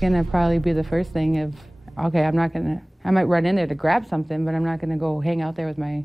Gonna probably be the first thing if, okay, I'm not gonna, I might run in there to grab something, but I'm not gonna go hang out there with my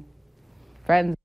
friends.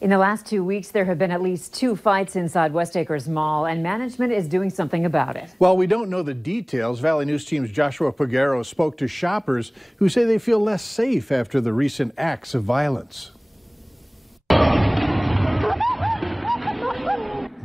In the last two weeks, there have been at least two fights inside West Acres Mall, and management is doing something about it. While we don't know the details, Valley News Team's Joshua Peguero spoke to shoppers who say they feel less safe after the recent acts of violence.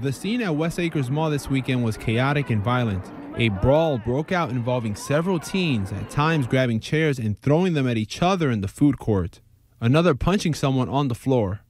The scene at West Acres Mall this weekend was chaotic and violent. A brawl broke out involving several teens, at times grabbing chairs and throwing them at each other in the food court. Another punching someone on the floor.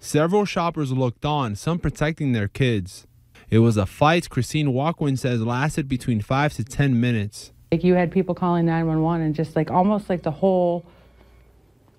Several shoppers looked on, some protecting their kids. It was a fight Christine Walkwin says lasted between five to ten minutes. Like you had people calling 911 and just like almost like the whole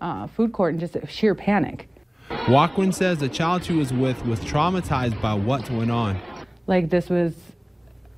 uh, food court and just sheer panic. Walkwin says the child she was with was traumatized by what went on. Like this was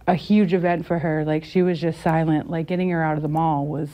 a huge event for her. Like she was just silent. Like getting her out of the mall was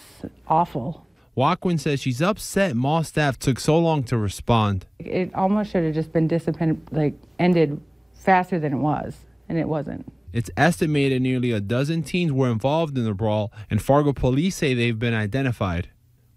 awful. Walkwin says she's upset mall staff took so long to respond. It almost should have just been disciplined, like ended faster than it was, and it wasn't. It's estimated nearly a dozen teens were involved in the brawl, and Fargo police say they've been identified.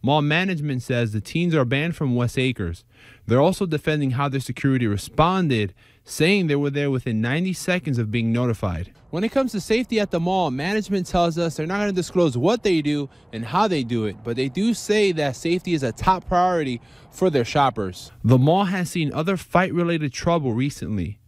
Mall management says the teens are banned from West Acres. They're also defending how their security responded, saying they were there within 90 seconds of being notified. When it comes to safety at the mall, management tells us they're not going to disclose what they do and how they do it, but they do say that safety is a top priority for their shoppers. The mall has seen other fight related trouble recently.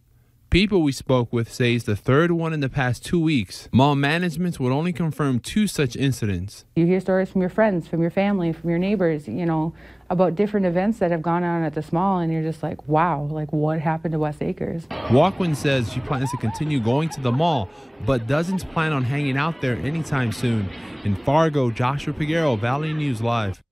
People we spoke with say it's the third one in the past two weeks. Mall management would only confirm two such incidents. You hear stories from your friends, from your family, from your neighbors, you know, about different events that have gone on at the mall, and you're just like, wow, like what happened to West Acres? Walkwin says she plans to continue going to the mall, but doesn't plan on hanging out there anytime soon. In Fargo, Joshua Peguero, Valley News Live.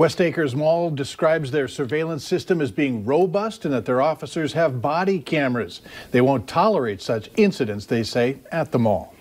West Acres Mall describes their surveillance system as being robust and that their officers have body cameras. They won't tolerate such incidents, they say, at the mall.